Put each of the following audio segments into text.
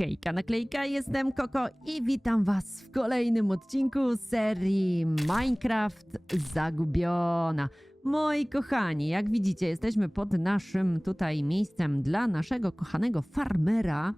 Hejka naklejka, jestem Koko i witam was w kolejnym odcinku serii Minecraft Zagubiona. Moi kochani, jak widzicie, jesteśmy pod naszym tutaj miejscem dla naszego kochanego farmera.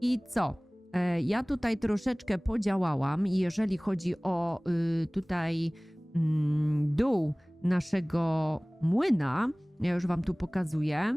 I co? E, ja tutaj troszeczkę podziałałam, jeżeli chodzi o y, tutaj mm, dół naszego młyna. Ja już wam tu pokazuję.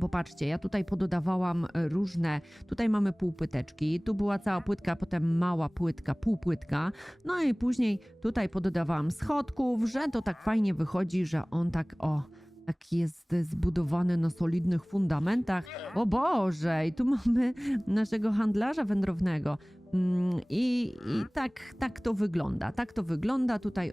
Popatrzcie, ja tutaj pododawałam e, różne. Tutaj mamy półpłyteczki, tu była cała płytka, potem mała płytka, półpłytka. No i później tutaj pododawałam schodków, że to tak fajnie wychodzi, że on tak o. Tak jest zbudowany na solidnych fundamentach. O Boże, i tu mamy naszego handlarza wędrownego. Mm, I, i tak, tak to wygląda. Tak to wygląda. Tutaj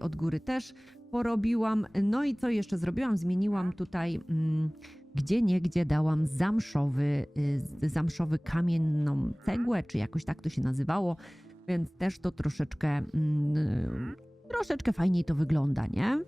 od góry też porobiłam. No i co jeszcze zrobiłam? Zmieniłam tutaj. Mm, gdzie niegdzie dałam zamszowy, y, zamszowy kamienną cegłę, czy jakoś tak to się nazywało, więc też to troszeczkę, mm, troszeczkę fajniej to wygląda, nie?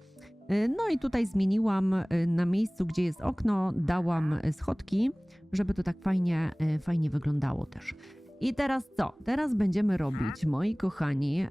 Y, No i tutaj zmieniłam y, na miejscu, gdzie jest okno, dałam schodki, żeby to tak fajnie, fajnie wyglądało też. I teraz co? Teraz będziemy robić, moi kochani,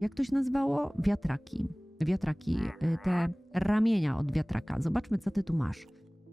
jak to się nazywało? Wiatraki. Wiatraki, y, te ramienia od wiatraka. Zobaczmy, co ty tu masz.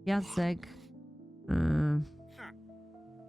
Piasek. Yy.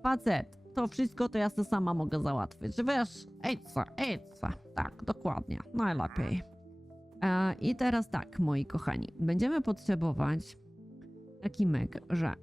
Facet, to wszystko to ja to sama mogę załatwić. Wiesz, Ejca, ejca. Tak, dokładnie. Najlepiej. E, I teraz tak, moi kochani. Będziemy potrzebować taki myk, że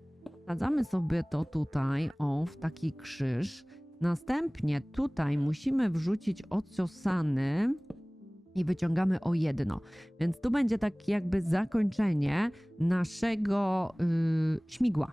wsadzamy sobie to tutaj, o, w taki krzyż. Następnie tutaj musimy wrzucić ociosany i wyciągamy o jedno. Więc tu będzie tak jakby zakończenie naszego yy, śmigła.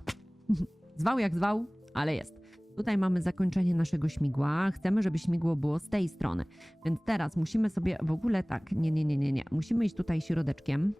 zwał jak zwał, ale jest. Tutaj mamy zakończenie naszego śmigła. Chcemy, żeby śmigło było z tej strony. Więc teraz musimy sobie w ogóle tak, nie, nie, nie, nie, nie. Musimy iść tutaj środeczkiem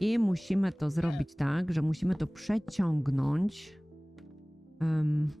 i musimy to zrobić tak, że musimy to przeciągnąć. Um,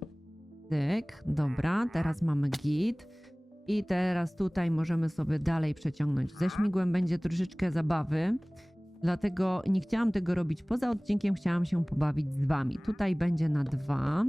tyk, dobra, teraz mamy git. I teraz tutaj możemy sobie dalej przeciągnąć. Ze śmigłem będzie troszeczkę zabawy, dlatego nie chciałam tego robić poza odcinkiem, chciałam się pobawić z wami. Tutaj będzie na dwa.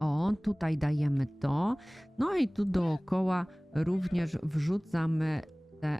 O, tutaj dajemy to. No i tu dookoła również wrzucamy te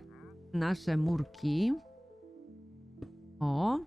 nasze murki. O,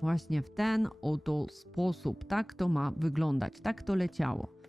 właśnie w ten oto sposób. Tak to ma wyglądać. Tak to leciało.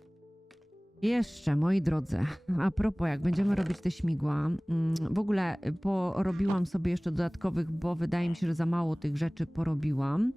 Jeszcze, moi drodzy, a propos, jak będziemy robić te śmigła, mm, w ogóle porobiłam sobie jeszcze dodatkowych, bo wydaje mi się, że za mało tych rzeczy porobiłam.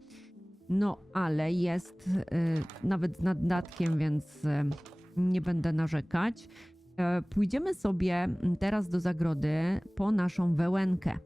No, ale jest y, nawet z naddatkiem, więc y, nie będę narzekać. E, Pójdziemy sobie mm, teraz do zagrody po naszą wełenkę.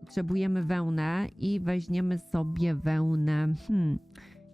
Potrzebujemy wełnę i weźmiemy sobie wełnę. Hmm,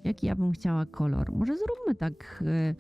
jaki ja bym chciała kolor? Może zróbmy tak y,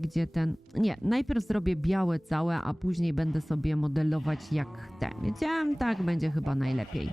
gdzie ten. Nie, najpierw zrobię białe całe, a później będę sobie modelować jak chcę. Wiecie? Tak będzie chyba najlepiej.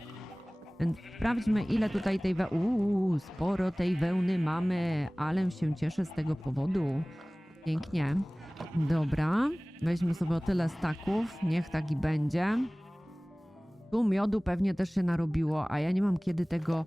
Więc sprawdźmy, ile tutaj tej wełny. Uuu, sporo tej wełny mamy, ale się cieszę z tego powodu. Pięknie. Dobra, weźmy sobie o tyle staków, niech tak i będzie. Tu miodu pewnie też się narobiło, a ja nie mam kiedy tego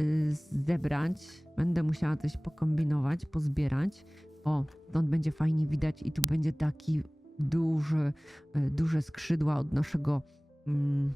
y, zebrać. Będę musiała coś pokombinować, pozbierać. O, stąd będzie fajnie widać i tu będzie taki duży, e, duże skrzydła od naszego mm,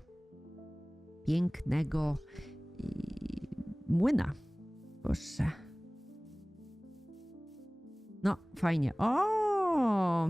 pięknego młyna. Proszę. No, fajnie. O!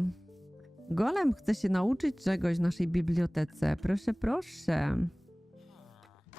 Golem chce się nauczyć czegoś w naszej bibliotece. Proszę, proszę.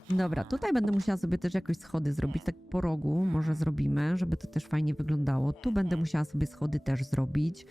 Dobra, tutaj będę musiała sobie też jakoś schody zrobić, tak po rogu może zrobimy, żeby to też fajnie wyglądało. Tu będę musiała sobie schody też zrobić.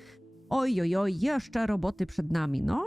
Oj, oj, oj, jeszcze roboty przed nami. No,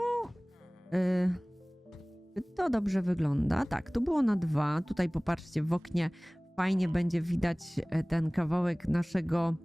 yy, to dobrze wygląda. Tak, tu było na dwa. Tutaj popatrzcie, w oknie fajnie będzie widać e, ten kawałek naszego,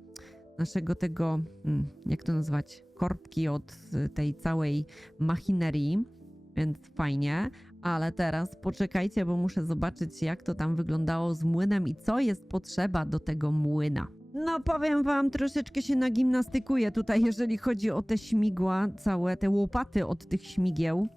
naszego tego, hmm, jak to nazwać, korbki od y, tej całej machinerii. Więc fajnie, ale teraz poczekajcie, bo muszę zobaczyć, jak to tam wyglądało z młynem i co jest potrzeba do tego młyna. No powiem wam, troszeczkę się nagimnastykuję tutaj, jeżeli chodzi o te śmigła, całe te łopaty od tych śmigieł.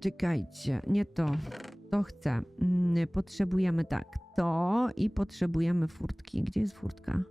Czekajcie, nie to. To chcę. Mm, Potrzebujemy tak, to i potrzebujemy furtki. Gdzie jest furtka?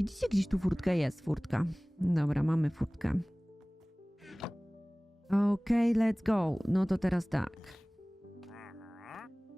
Widzicie, gdzieś tu furtka jest, furtka. Dobra, mamy furtkę. Okej, let's go. No to teraz tak.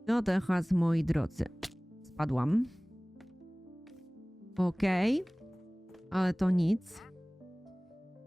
No teraz, moi drodzy. Spadłam. Okej. Ale to nic.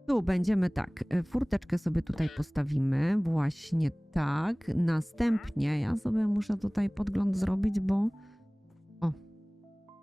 Tu będziemy tak. e, Furteczkę sobie tutaj postawimy. Właśnie tak. Następnie ja sobie muszę tutaj podgląd zrobić, bo.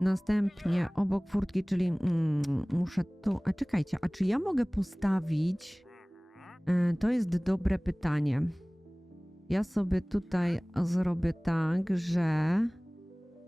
Następnie obok furtki, czyli mm, muszę tu. A czekajcie, a czy ja mogę postawić? E, To jest dobre pytanie. Ja sobie tutaj zrobię tak, że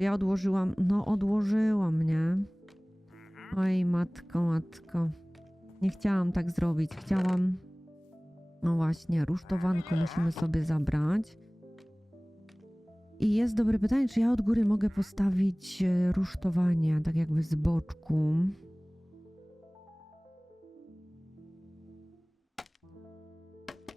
ja odłożyłam. No, odłożyłam, nie? Oj, matko, matko. Nie chciałam tak zrobić. Chciałam. No właśnie, rusztowanko musimy sobie zabrać. I jest dobre pytanie, czy ja od góry mogę postawić e, rusztowanie, tak jakby z boczku.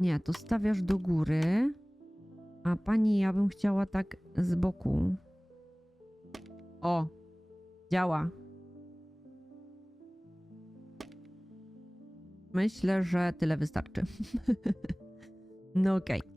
Nie, to stawiasz do góry. A pani, ja bym chciała tak z boku. O, działa. Myślę, że tyle wystarczy. no okej.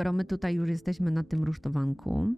Skoro my tutaj już jesteśmy na tym rusztowanku,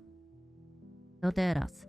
to teraz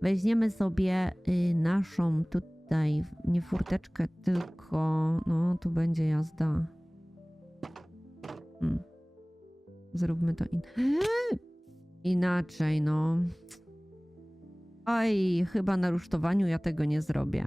weźmiemy sobie y, naszą tutaj, nie furteczkę, tylko no tu będzie jazda. Hmm. Zróbmy to in... inaczej, no. Oj, chyba na rusztowaniu ja tego nie zrobię.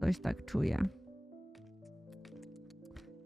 Coś tak czuję.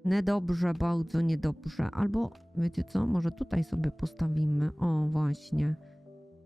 Niedobrze, bardzo niedobrze. Albo, wiecie co, może tutaj sobie postawimy. O, właśnie.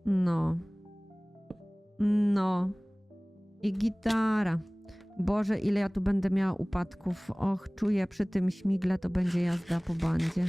No. No. I gitara. Boże, ile ja tu będę miała upadków. Och, czuję przy tym śmigle, to będzie jazda po bandzie.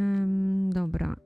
Ym, dobra.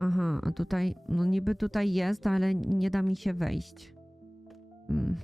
Aha, a tutaj, no niby tutaj jest, ale nie da mi się wejść. Mm.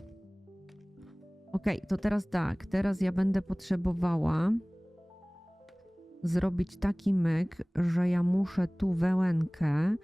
Okej, to teraz tak. Teraz ja będę potrzebowała zrobić taki myk, że ja muszę tu wełenkę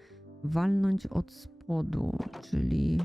walnąć od spodu, czyli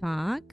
tak.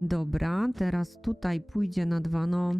Dobra, teraz tutaj pójdzie na dwa, no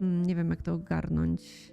mm, nie wiem jak to ogarnąć.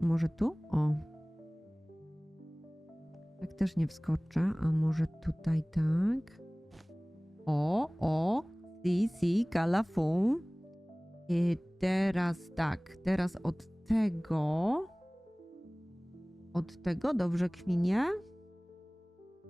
Może tu? O, tak też nie wskoczę, a może tutaj tak? O, o, si, si, kalafon. I teraz tak, teraz od tego, od tego, dobrze kminie?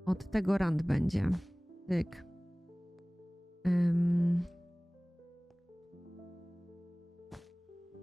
Od tego rand będzie. Tyk. Ym.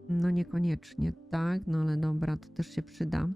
No niekoniecznie, tak? No ale dobra, to też się przyda.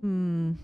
Hmm.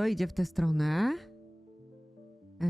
To idzie w tę stronę. E...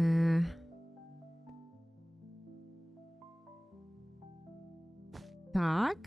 Tak.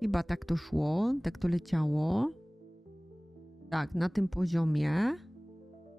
Chyba tak to szło, tak to leciało. Tak, na tym poziomie.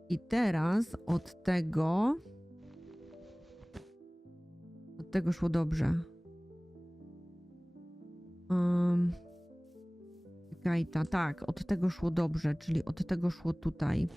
I teraz od tego. Od tego szło dobrze. Gajta, tak, od tego szło dobrze, czyli od tego szło tutaj.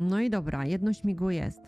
No i dobra, jedno śmigło jest.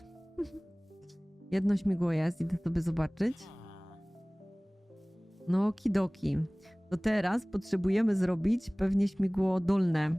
jedno śmigło jest, idę sobie zobaczyć. No kidoki. To teraz potrzebujemy zrobić pewnie śmigło dolne.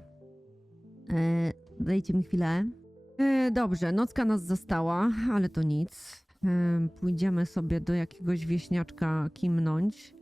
E, dajcie mi chwilę. E, dobrze, nocka nas zastała, ale to nic. E, pójdziemy sobie do jakiegoś wieśniaczka kimnąć.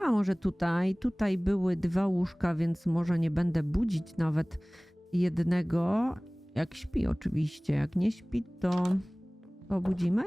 A może tutaj? Tutaj były dwa łóżka, więc może nie będę budzić nawet jednego. Jak śpi oczywiście. Jak nie śpi, to, to budzimy?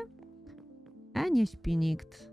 E, nie śpi nikt.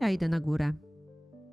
Ja idę na górę.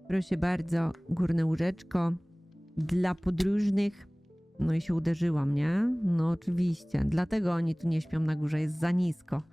Proszę bardzo, górne łóżeczko dla podróżnych. No i się uderzyłam, nie? No oczywiście. Dlatego oni tu nie śpią na górze, jest za nisko.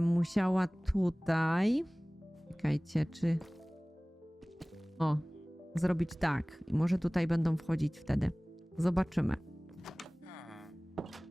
Musiała tutaj. Czekajcie, czy. O, zrobić tak. I może tutaj będą wchodzić wtedy. Zobaczymy.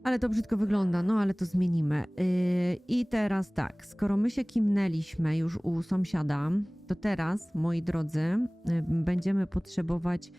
Ale to brzydko wygląda, no ale to zmienimy. Yy, I teraz tak, skoro my się kimnęliśmy już u sąsiada, to teraz, moi drodzy, yy, będziemy potrzebować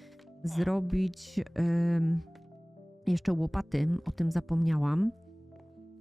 zrobić yy, jeszcze łopaty. O tym zapomniałam.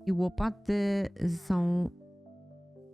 I łopaty są.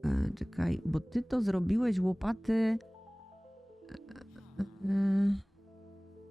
E, czekaj, bo ty to zrobiłeś łopaty. E,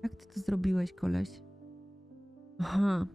jak ty to zrobiłeś, koleś? Aha.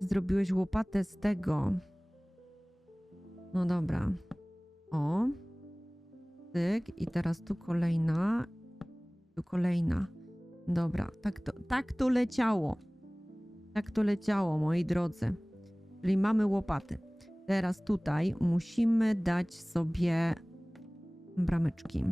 Zrobiłeś łopatę z tego. No dobra. O. Tyk. I teraz tu kolejna. Tu kolejna. Dobra. Tak to, tak to leciało. Tak to leciało, moi drodzy. Czyli mamy łopaty. Teraz tutaj musimy dać sobie brameczki.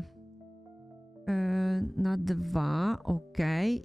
Yy, na dwa, ok.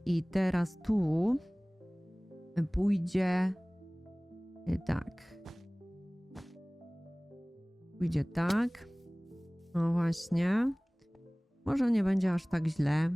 I teraz tu pójdzie yy, tak. Pójdzie tak. No właśnie. Może nie będzie aż tak źle.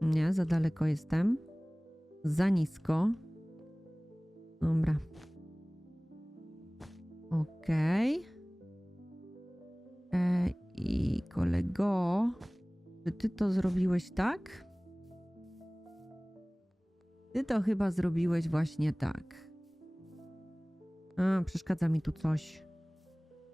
Nie, za daleko jestem. Za nisko. Dobra. Okej. E, I kolego, czy ty to zrobiłeś tak? Ty to chyba zrobiłeś właśnie tak. A, przeszkadza mi tu coś.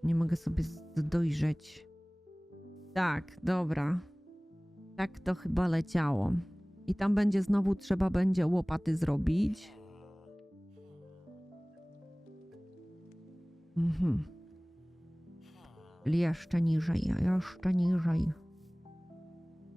Nie mogę sobie dojrzeć. Tak, dobra. Tak to chyba leciało. I tam będzie znowu trzeba będzie łopaty zrobić. Mhm. Jeszcze niżej, jeszcze niżej.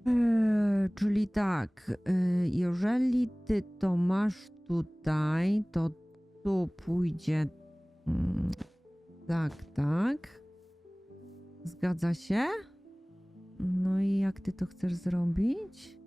Eee, czyli tak, eee, jeżeli ty to masz tutaj, to tu pójdzie. Mm, tak, tak. Zgadza się? No i jak ty to chcesz zrobić?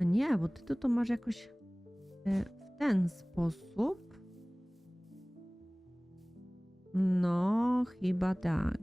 Nie, bo ty to, to masz jakoś e, w ten sposób. No, chyba tak.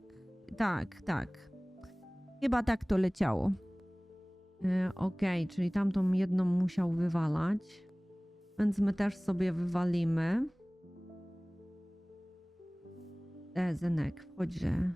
Tak, tak. Chyba tak to leciało. E, Okej, czyli tamtą jedną musiał wywalać. Więc my też sobie wywalimy. E, Zenek, wchodźże.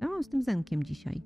Ja mam z tym Zenkiem dzisiaj.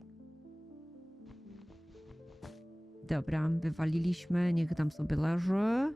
Dobra, wywaliliśmy, niech tam sobie leży.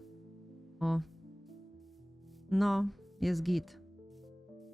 O. No, jest git.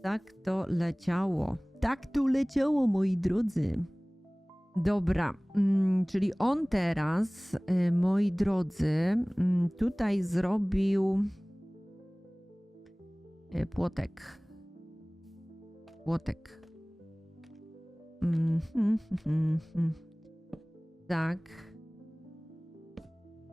Tak to leciało. Tak to leciało, moi drodzy. Dobra, mm, czyli on teraz, y, moi drodzy, mm, tutaj zrobił y, płotek. Płotek. Mhm, mhm, mhm. Tak.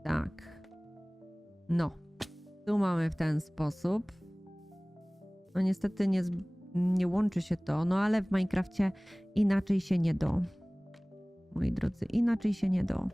Tak. No. Tu mamy w ten sposób. No niestety nie, nie łączy się to, no ale w Minecrafcie inaczej się nie do. Moi drodzy, inaczej się nie do.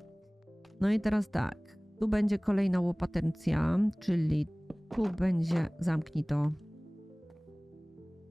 No i teraz tak. Tu będzie kolejna łopatencja, czyli tu będzie, zamknij to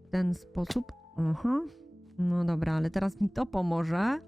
w ten sposób. Aha. No dobra, ale teraz mi to pomoże.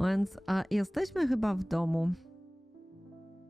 Więc a, jesteśmy chyba w domu.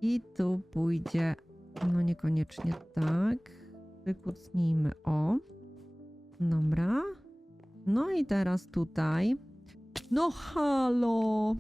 I tu pójdzie, no niekoniecznie tak. Wykucnijmy o. Dobra. No i teraz tutaj. No halo!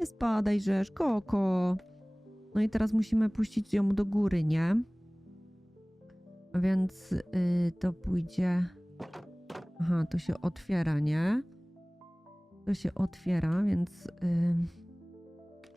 Nie spadaj, rzecz, koko. No i teraz musimy puścić ją do góry, nie? Więc y, to pójdzie... Aha, to się otwiera, nie? To się otwiera, więc... Y,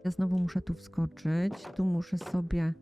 ja znowu muszę tu wskoczyć. Tu muszę sobie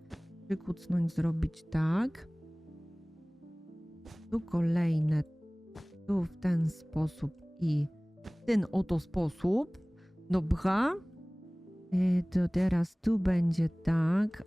przykucnąć, zrobić tak. Tu kolejne. Tu w ten sposób i w ten oto sposób. Dobra. Y, To teraz tu będzie tak.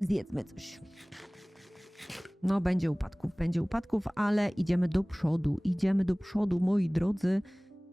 Zjedzmy coś. No, będzie upadków, będzie upadków, ale idziemy do przodu. Idziemy do przodu, moi drodzy.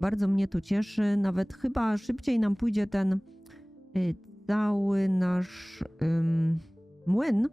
Bardzo mnie to cieszy. Nawet chyba szybciej nam pójdzie ten y, cały nasz młyn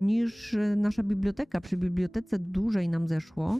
niż y, nasza biblioteka. Przy bibliotece dłużej nam zeszło.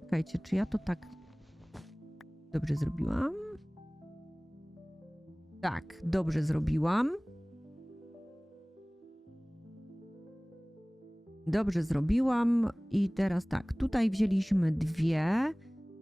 Czekajcie, czy ja to tak dobrze zrobiłam? Tak, dobrze zrobiłam. Dobrze zrobiłam i teraz tak, tutaj wzięliśmy dwie,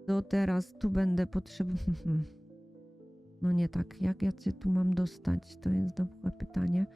to teraz tu będę potrzebować... No nie tak, jak ja cię tu mam dostać? To jest dobre pytanie.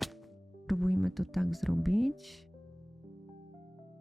Spróbujmy to tak zrobić.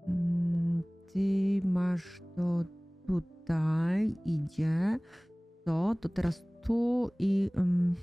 Mm, Ty masz to tutaj, idzie. To, to teraz tu i... ym,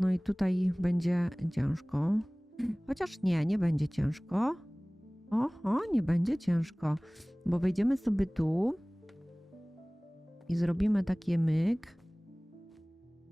no i tutaj będzie ciężko. Chociaż nie, nie będzie ciężko. Oho, nie będzie ciężko, bo wejdziemy sobie tu i zrobimy takie myk,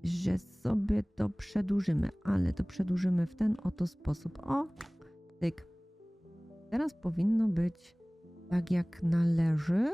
że sobie to przedłużymy, ale to przedłużymy w ten oto sposób. O, tyk. Teraz powinno być tak jak należy.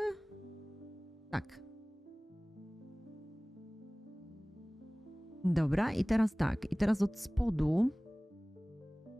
Tak. Dobra, i teraz tak. I teraz od spodu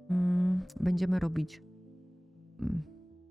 mm, będziemy robić. Mm,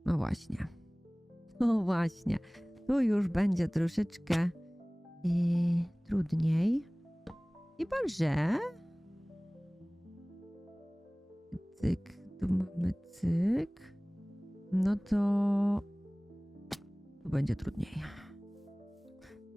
no właśnie. No właśnie. Tu już będzie troszeczkę i trudniej. Chyba. Cyk, tu mamy cyk. No to. Tu będzie trudniej.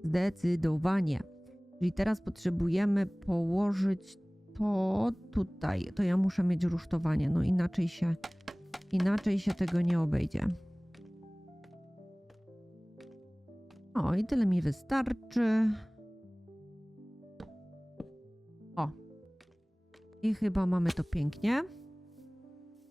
Zdecydowanie. Czyli teraz potrzebujemy położyć to tutaj. To ja muszę mieć rusztowanie, no inaczej się, inaczej się tego nie obejdzie. O, i tyle mi wystarczy. I chyba mamy to pięknie.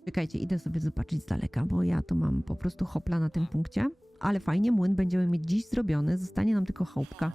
Czekajcie, idę sobie zobaczyć z daleka, bo ja to mam po prostu hopla na tym punkcie. Ale fajnie, młyn będziemy mieć dziś zrobiony. Zostanie nam tylko chałupka.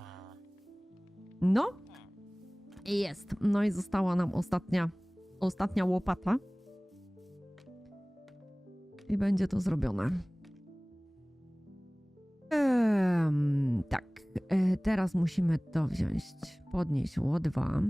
No. Jest. No i została nam ostatnia, ostatnia łopata. I będzie to zrobione. Em, tak. E, teraz musimy to wziąć, podnieść O2.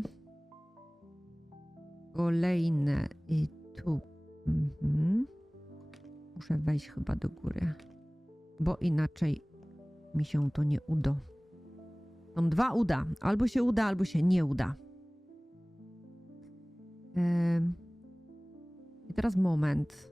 Kolejne i tu. Mhm. Muszę wejść chyba do góry, bo inaczej mi się to nie uda. Są dwa uda. Albo się uda, albo się nie uda. I teraz moment.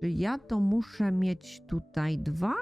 Czy ja to muszę mieć tutaj dwa?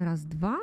Raz, dwa.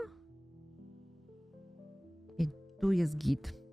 I tu jest git.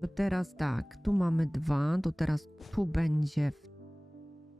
To teraz tak, tu mamy dwa, to teraz tu będzie.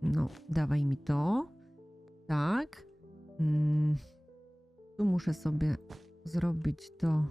No, dawaj mi to. Tak. Mm. Tu muszę sobie zrobić to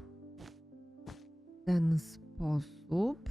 w ten sposób.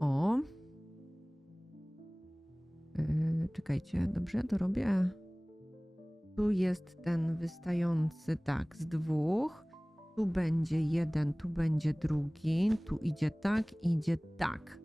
O. Yy, czekajcie, dobrze to robię? Tu jest ten wystający, tak, z dwóch. Tu będzie jeden, tu będzie drugi. Tu idzie tak, idzie tak.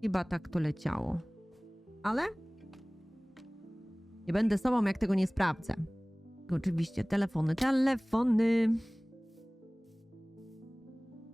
Chyba tak to leciało. Ale nie będę sobą, jak tego nie sprawdzę. Oczywiście, telefony, telefony.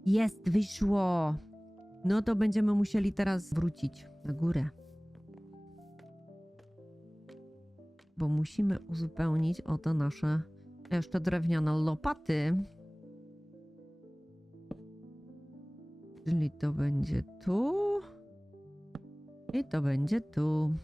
Jest, wyszło. No to będziemy musieli teraz wrócić na górę. Bo musimy uzupełnić oto nasze jeszcze drewniane lopaty. Czyli to będzie tu. I to będzie tu.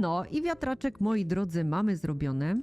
No i wiatraczek, moi drodzy, mamy zrobione.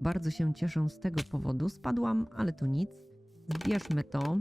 Bardzo się cieszę z tego powodu. Spadłam, ale to nic. Zbierzmy to.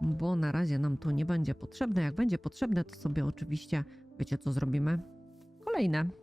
Bo na razie nam to nie będzie potrzebne. Jak będzie potrzebne, to sobie oczywiście, wiecie co zrobimy? Kolejne.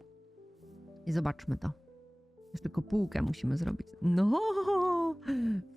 I zobaczmy to. Już tylko półkę musimy zrobić. No,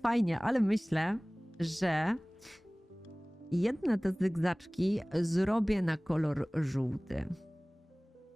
fajnie, ale myślę, że jedne te zygzaczki zrobię na kolor żółty.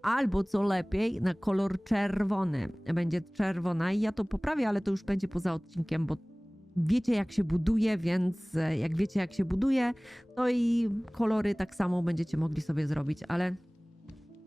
Albo co lepiej, na kolor czerwony. Będzie czerwona i ja to poprawię, ale to już będzie poza odcinkiem, bo wiecie jak się buduje, więc jak wiecie jak się buduje, to i kolory tak samo będziecie mogli sobie zrobić, ale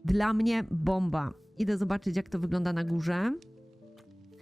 dla mnie bomba. Idę zobaczyć jak to wygląda na górze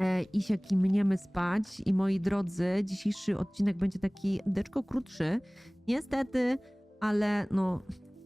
e, i się kimniemy spać. I moi drodzy, dzisiejszy odcinek będzie taki deczko krótszy. Niestety, ale no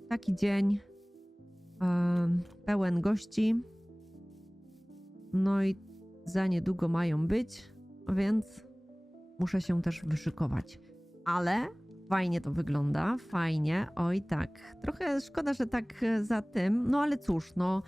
taki dzień pełen gości. No i za niedługo mają być, więc muszę się też wyszykować. Ale fajnie to wygląda, fajnie. Oj tak, trochę szkoda, że tak e, za tym, no ale cóż, no,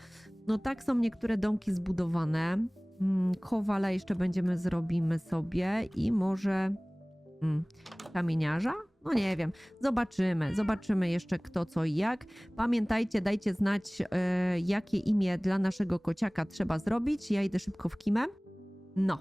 no tak są niektóre domki zbudowane. Mm, Kowala jeszcze będziemy zrobimy sobie i może mm, kamieniarza? No nie wiem, zobaczymy, zobaczymy jeszcze kto co i jak. Pamiętajcie, dajcie znać, e, jakie imię dla naszego kociaka trzeba zrobić. Ja idę szybko w kimę. No,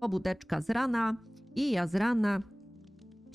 pobudeczka z rana i ja z rana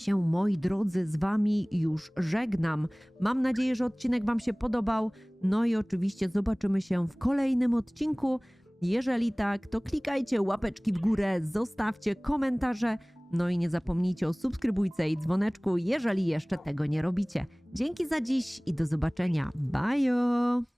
się, moi drodzy, z wami już żegnam. Mam nadzieję, że odcinek wam się podobał. No i oczywiście zobaczymy się w kolejnym odcinku. Jeżeli tak, to klikajcie łapeczki w górę, zostawcie komentarze. No i nie zapomnijcie o subskrybujce i dzwoneczku, jeżeli jeszcze tego nie robicie. Dzięki za dziś i do zobaczenia. Bye!